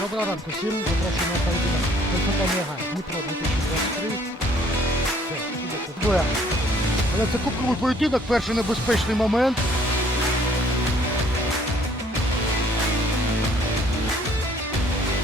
Доброго ранку всім. Запрошуємо на поєдинок. ЛФК Мега Дніпро 2023. Все. Але це кубковий поєдинок, перший небезпечний момент.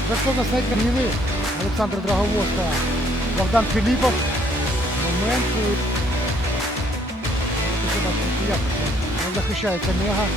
Верховна снайпер Ніни Олександр Драговоз та Богдан Філіпов. Момент. захищається Мега.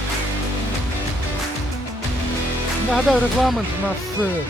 Нагадаю, регламент у нас е,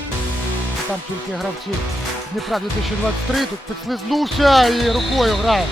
там тільки гравці Дніпра 2023, тут підслизнувся і рукою грає.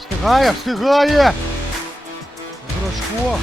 Встигає, встигає! Добро-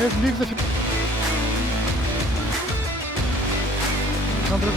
Не зміг зафіксувати.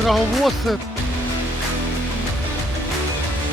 Драговоз.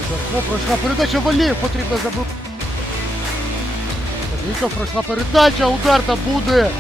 Жарко пройшла передача Валєв, потрібно забити. Віков пройшла передача, удар там буде.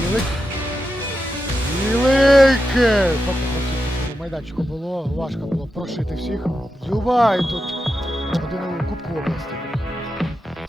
Білик. Білик. Майданчику було, важко було прошити всіх. Дзюба і тут один у Кубку області.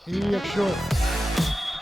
І якщо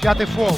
п'ятий фол.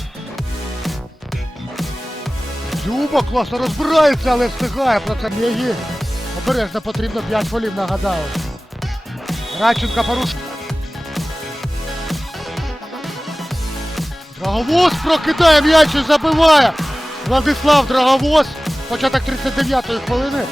Дзюба класно розбирається, але встигає про це м'ягі. Обережно потрібно 5 фолів, нагадаю. Радченка порушує. Драговоз прокидає м'яч і забиває. Владислав Драговоз. Початок 39-ї хвилини.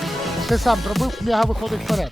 Все сам зробив, м'яга виходить вперед.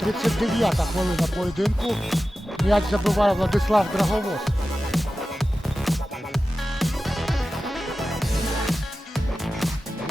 Тридцять дев'ята хвилина поєдинку. М'яч забиває Владислав Драговоз.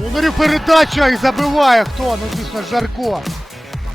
Ударів передача і забиває хто? Ну, звісно, Жарко.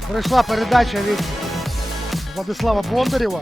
Прийшла передача від Владислава Бондарєва.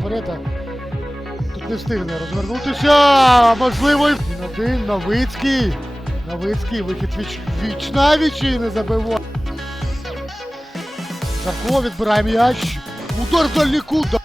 Вперед. Тут не встигне розвернутися. Можливо, і один. Новицький. Новицький. Вихід віч, віч на віч і не забиває. Жарко відбирає м'яч. Удар кут. Да.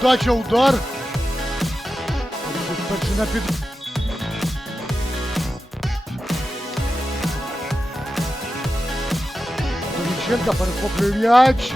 Передача, удар. Перший на під... Довіченка м'яч.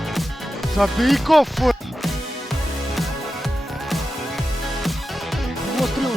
Садиков. Постріл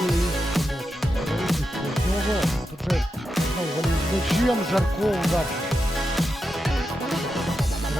Тут. Жарко удар.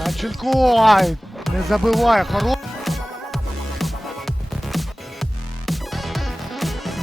Радченко. Ай, не забиває. Хоро...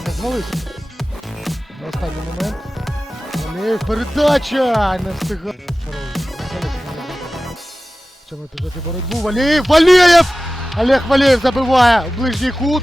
Не звалився. На останній момент. Валєєв, передача! Не встигає. В цьому епізоді боротьбу. Валєєв! Валєєв! Олег Валєєв забиває в ближній кут.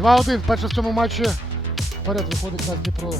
2-1. Перше в цьому матчі. Вперед виходить нас Дніпро.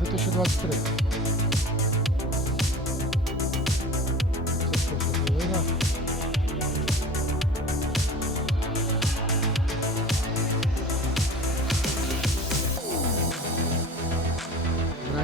2023.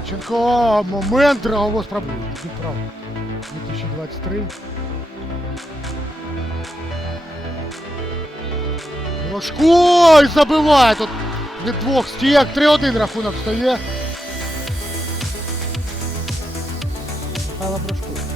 Радченко, момент, Драговоз пробив. Дніпро. 2023. Рожко і забиває тут від двох стійок. 3-1 рахунок стає. Михайло Брошко.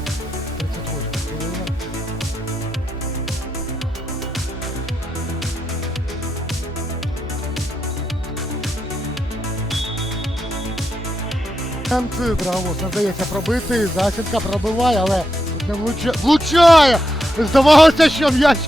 Момент, Драговоз не вдається пробити. Засідка пробиває, але не влучає. Влучає! Здавалося, що м'яч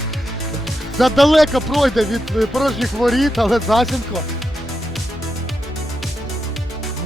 задалеко пройде від е, порожніх воріт, але Засінко.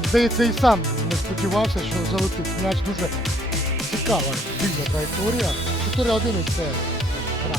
Здається, і сам не сподівався, що залетить м'яч дуже цікава вільна траєкторія. 4-1 і це гра.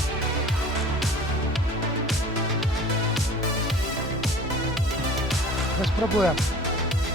Без проблем.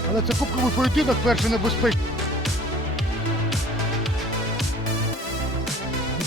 Але це кубковий поєдинок, перший небезпечний.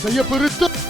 Дає передачу.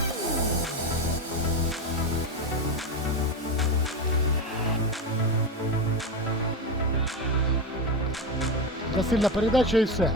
сильна передача і все.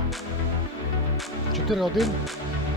4-1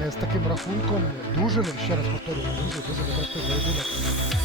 е, з таким рахунком. Дуже, ще раз повторюю, дуже, дуже непростий поєдинок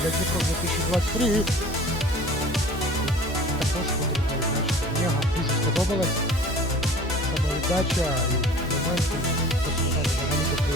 для Дніпро 2023. Сподобалась. Самовіддача і починали взагалі таки.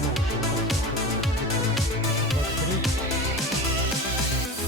Знову ж таки, 23.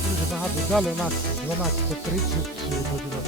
Друзі, нагадую, далі у нас 12.30 поєдинок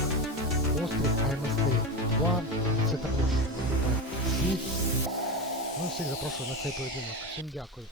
Острів АМСТ 2. Це також Сі. Ну, всіх запрошую на цей поєдинок. Всім дякую.